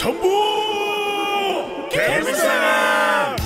전부 개불쌍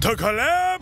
더 칼렙!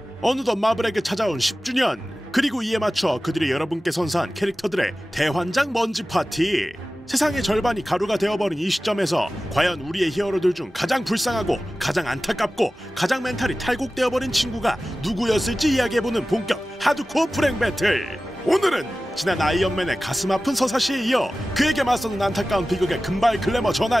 어느덧 마블에게 찾아온 10주년 그리고 이에 맞춰 그들이 여러분께 선사한 캐릭터들의 대환장 먼지 파티. 세상의 절반이 가루가 되어버린 이 시점에서 과연 우리의 히어로들 중 가장 불쌍하고 가장 안타깝고 가장 멘탈이 탈곡되어버린 친구가 누구였을지 이야기해보는 본격 하드코어 불행 배틀 오늘은 지난 아이언맨의 가슴 아픈 서사시에 이어 그에게 맞서는 안타까운 비극의 금발 글래머 전하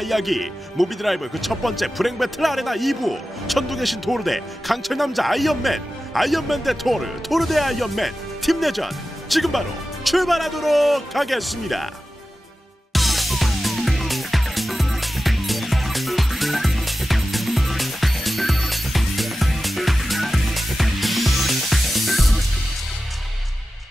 이야기 무비드라이브 그 첫 번째 불행 배틀 아레나 2부 천둥의 신 토르 대 강철 남자 아이언맨 아이언맨 대 토르 토르 대 아이언맨 팀 내전 지금 바로 출발하도록 하겠습니다.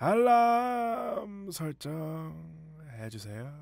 알람 설정 해 주세요.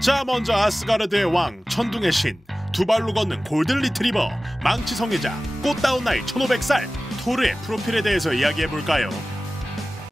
자 먼저 아스가르드의 왕 천둥의 신 두 발로 걷는 골든 리트리버 망치 성애자 꽃다운 나이 1500살 토르의 프로필에 대해서 이야기해 볼까요?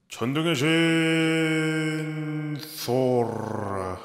천둥의 신 토르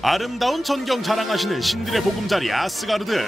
아름다운 전경 자랑하시는 신들의 보금자리 아스가르드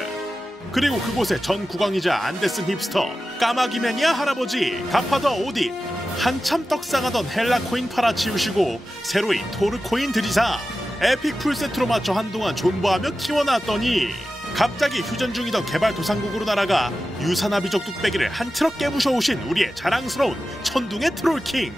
그리고 그곳의 전 국왕이자 안데슨 힙스터 까마귀 매니아 할아버지 godfather 오딘 한참 떡상하던 헬라 코인 팔아치우시고 새로이 토르 코인 들이사 epic full set로 맞춰 한동안 존버하며 키워놨더니 갑자기 휴전 중이던 개발 도상국으로 날아가 유사나비족 뚝배기를 한 트럭 깨부셔 오신 우리의 자랑스러운 천둥의 트롤킹.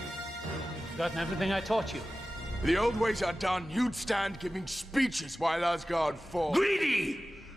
The old ways are done. You'd stand giving speeches while Asgard fought. greedy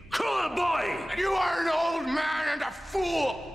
cruel boy And you are an old man and a fool!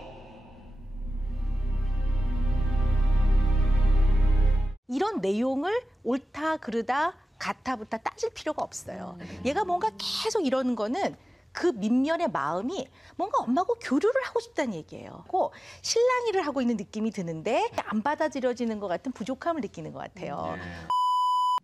이런 내용을 옳다 그르다 가타부타 따질 필요가 없어요. 얘가 뭔가 계속 이러는 거는 그 민면의 마음이 뭔가 엄마하고 교류를 하고 싶다는 얘기예요. 고 실랑이를 하고 있는 느낌이 드는데 안 받아들여지는 것 같은 부족함을 느끼는 것 같아요.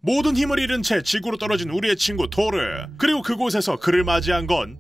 모든 힘을 잃은 채 지구로 떨어진 우리의 친구 토르 그리고 그곳에서 그를 맞이한 건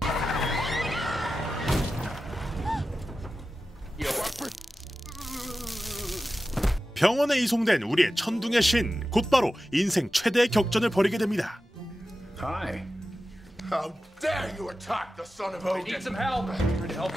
병원에 이송된 우리의 천둥의 신 곧바로 인생 최대의 격전을 벌이게 됩니다 Hi. How dare you attack the son of Odin! Need some help. Here to help.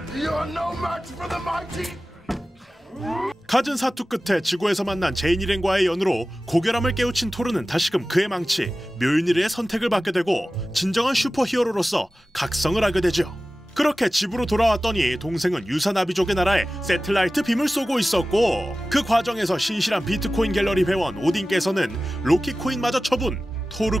You are no match for the mighty! 갖은 사투 끝에 지구에서 만난 제인 일행과의 연으로 고결함을 깨우친 토르는 다시금 그의 망치 묠니르의 선택을 받게 되고 진정한 슈퍼히어로로서 각성을 하게 되죠. 그렇게 집으로 돌아왔더니 동생은 유사나비족의 나라에 세틀라이트 빔을 쏘고 있었고 그 과정에서 신실한 비트코인 갤러리 회원 오딘께서는 로키 코인마저 처분 토르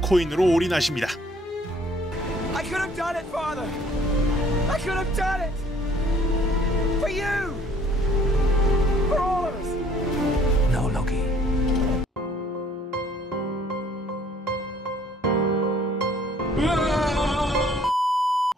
코인으로 올인하십니다. I could have done it, Father. I could have done it. For you.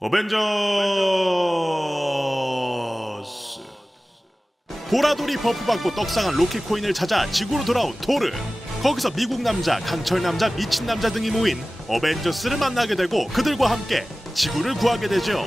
어벤져스 보라돌이 buff 받고 떡상한 로키 코인을 찾아 지구로 돌아온 토르 거기서 미국 남자, 강철 남자, 미친 남자 등이 모인 어벤져스를 만나게 되고 그들과 함께 지구를 구하게 되죠.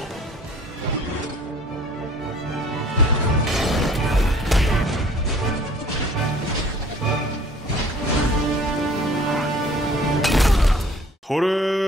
토르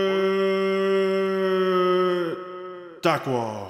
닥월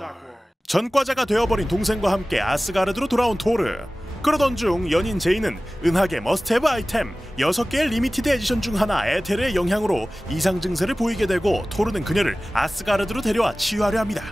전과자가 되어버린 동생과 함께 아스가르드로 돌아온 토르. 그러던 중 연인 제이는 은하계 must-have 아이템 6개의 limited edition 중 하나 에테르의 영향으로 이상 증세를 보이게 되고 토르는 그녀를 아스가르드로 데려와 치유하려 합니다.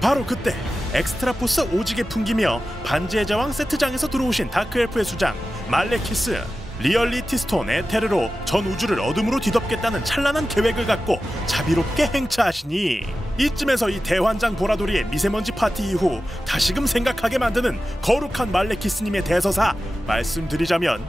바로 그때 엑스트라 force 오지게 풍기며 반지의 제왕 세트장에서 들어오신 다크엘프의 수장 말레키스 리얼리티 스톤 에테르로 전 우주를 어둠으로 뒤덮겠다는 찬란한 계획을 갖고 자비롭게 행차하시니. 이쯤에서 이 대환장 보라돌이의 미세먼지 파티 이후 다시금 생각하게 만드는 거룩한 말레키스님의 대서사 말씀드리자면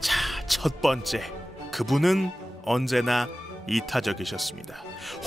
자 첫 번째. 그분은 언제나 이타적이셨습니다.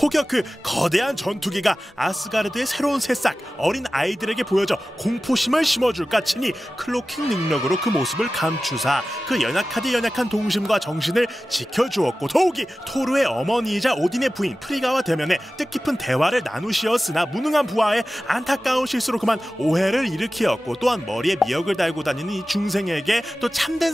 혹여 그 거대한 전투기가 아스가르드의 새로운 새싹 어린 아이들에게 보여져 공포심을 심어줄까 치니 cloaking 능력으로 그 모습을 감추사 그 연약하디 연약한 동심과 정신을 지켜주었고 더욱이 토르의 어머니이자 오딘의 부인 프리가와 대면에 뜻깊은 대화를 나누시었으나 무능한 부하의 안타까운 실수로 그만 오해를 일으키었고 또한 머리에 미역을 달고 다니는 이 중생에게 또 참된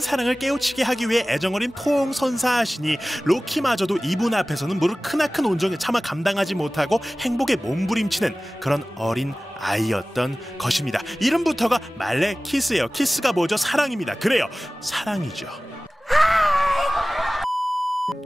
사랑을 깨우치게 하기 위해 애정어린 포옹 선사하시니 로키마저도 이분 앞에서는 무릇 크나큰 온정에 차마 감당하지 못하고 행복에 몸부림치는 그런 어린 아이였던 것입니다. 이름부터가 말레 키스예요. 키스가 뭐죠? 사랑입니다. 그래요. 사랑이죠.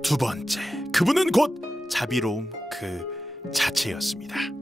두 번째, 그분은 곧 자비로움 그 자체였습니다.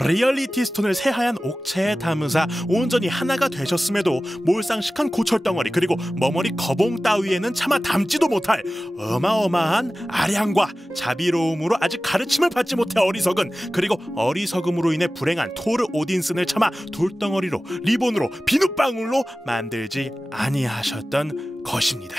리얼리티 스톤을 새하얀 옥체에 담으사 온전히 하나가 되셨음에도 몰상식한 고철 덩어리 그리고 머머리 거봉 따위에는 차마 담지도 못할 어마어마한 아량과 자비로움으로 아직 가르침을 받지 못해 어리석은 그리고 어리석음으로 인해 불행한 토르 오딘슨을 차마 돌덩어리로 리본으로 비눗방울로 만들지 아니하셨던 것입니다.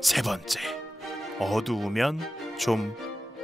세 번째, 어두우면 좀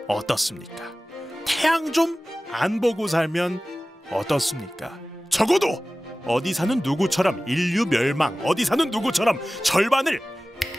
어떻습니까? 태양 좀 안 보고 살면 어떻습니까? 적어도 어디 사는 누구처럼 인류 멸망, 어디 사는 누구처럼 절반을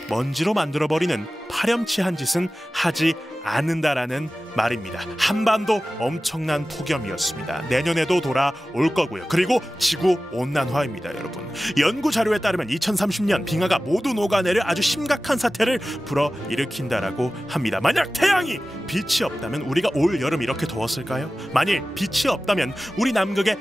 먼지로 만들어 버리는 파렴치한 짓은 하지 않는다라는 말입니다. 한반도 엄청난 폭염이었습니다. 내년에도 돌아올 거고요. 그리고 지구 온난화입니다, 여러분. 연구 자료에 따르면 2030년 빙하가 모두 녹아내려 아주 심각한 사태를 불어 일으킨다라고 합니다. 만약 태양이 빛이 없다면 우리가 올 여름 이렇게 더웠을까요? 만일 빛이 없다면 우리 남극의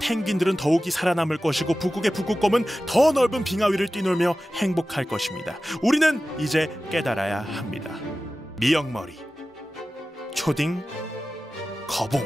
펭귄들은 더욱이 살아남을 것이고 북극의 북극곰은 더 넓은 빙하 위를 뛰놀며 행복할 것입니다. 우리는 이제 깨달아야 합니다. 미역머리 초딩, 거봉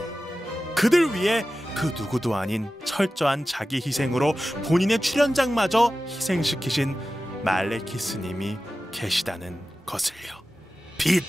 그들 위해 그 누구도 아닌 철저한 자기 희생으로 본인의 출연장마저 희생시키신 말레키스님이 계시다는 것을요. 빛,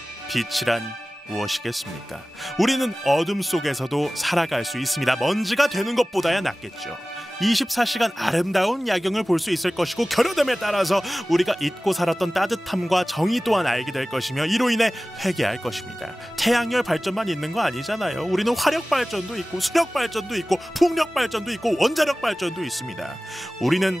빛이란 무엇이겠습니까? 우리는 어둠 속에서도 살아갈 수 있습니다. 먼지가 되는 것보다야 낫겠죠. 24시간 아름다운 야경을 볼 수 있을 것이고 결여됨에 따라서 우리가 잊고 살았던 따뜻함과 정의 또한 알게 될 것이며 이로 인해 회개할 것입니다. 태양열 발전만 있는 거 아니잖아요. 우리는 화력 발전도 있고 수력 발전도 있고 풍력 발전도 있고 원자력 발전도 있습니다. 우리는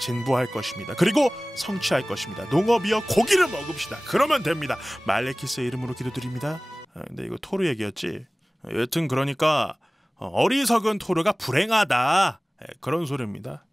진보할 것입니다. 그리고 성취할 것입니다. 농업이여 고기를 먹읍시다. 그러면 됩니다. 말레키스의 이름으로 기도드립니다. 아, 근데 이거 토르 얘기였지. 여튼 그러니까 어리석은 토르가 불행하다. 예, 그런 소리입니다.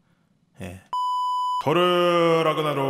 예. 토르 라그나로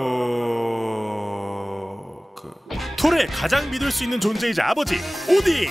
그 토르의 가장 믿을 수 있는 존재이자 아버지 오딘.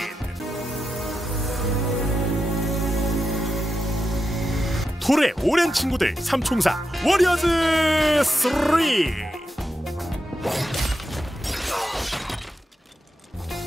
토르의 오랜 친구들 삼총사 워리어즈 3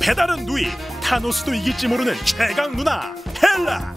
배달은 누이 타노스도 이길지 모르는 최강 누나 헬라.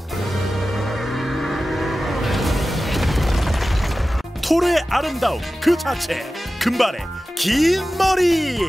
토르의 아름다움 그 자체 금발의 긴 머리.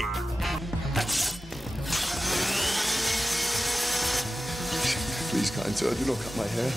Please, kind sir, do not cut my hair.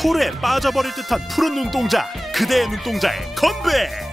토르에 빠져버릴 듯한 푸른 눈동자 그대의 눈동자에 건배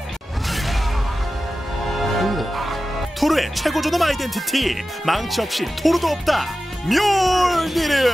토르의 최고 존엄 identity 망치 없이 토르도 없다 묠니르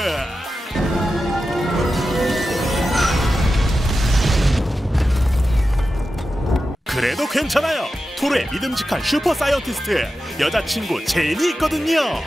그래도 괜찮아요 토르의 믿음직한 super scientist 여자친구 제인이 있거든요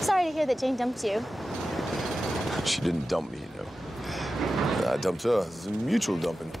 Sorry to hear that Jane dumped you. She didn't dump me, you know. I dumped her. It's a mutual dumping.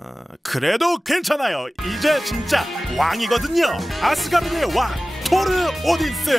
어, 그래도 괜찮아요. 이제 진짜 왕이거든요. 아스가르드의 왕 토르 오딘슨.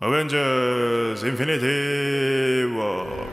어벤져스 인피니티 워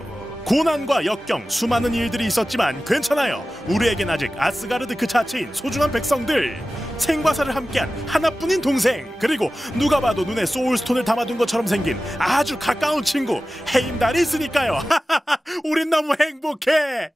고난과 역경 수많은 일들이 있었지만 괜찮아요. 우리에겐 아직 아스가르드 그 자체인 소중한 백성들 생과사를 함께한 하나뿐인 동생 그리고 누가 봐도 눈에 소울스톤을 담아둔 것처럼 생긴 아주 가까운 친구 헤임달이 있으니까요. 우린 너무 행복해.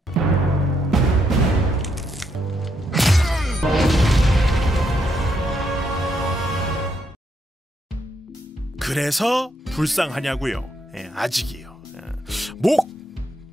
그래서 불쌍하냐고요? 예, 아직이요. 예. 목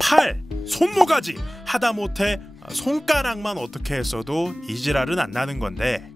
팔, 손모가지 하다못해 손가락만 어떻게 했어도 이지랄은 안 나는 건데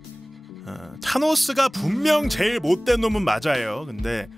어, 타노스가 분명 제일 못된 놈은 맞아요. 근데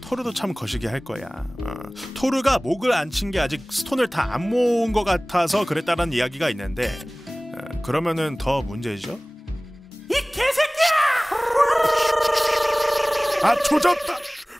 토르도 참 거시기 할 거야. 어, 토르가 목을 안 친 게 아직 스톤을 다 안 모은 것 같아서 그랬다는 이야기가 있는데 어, 그러면은 더 문제죠. 이 개새끼야! 아 조졌다.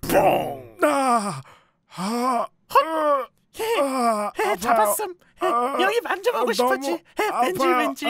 뽕. 아, 아, 아, 해, 잡았음. 여기 만져보고 싶었지. 왠지 왠지.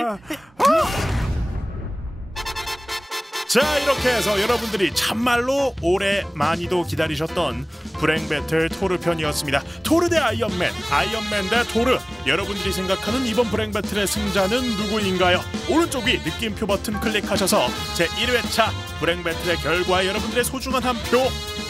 자 이렇게 해서 여러분들이 참말로 오래 많이도 기다리셨던 불행 배틀 토르 편이었습니다. 토르 대 아이언맨, 아이언맨 대 토르. 여러분들이 생각하는 이번 불행 배틀의 승자는 누구인가요? 오른쪽 위 느낌표 버튼 클릭하셔서 제 1회차 불행 배틀의 결과에 여러분들의 소중한 한 표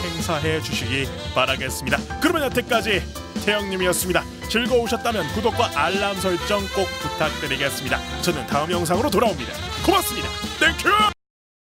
행사해 주시기 바라겠습니다. 그러면 여태까지 태영님이었습니다. 즐거우셨다면 구독과 알람 설정 꼭 부탁드리겠습니다. 저는 다음 영상으로 돌아옵니다. 고맙습니다. 땡큐!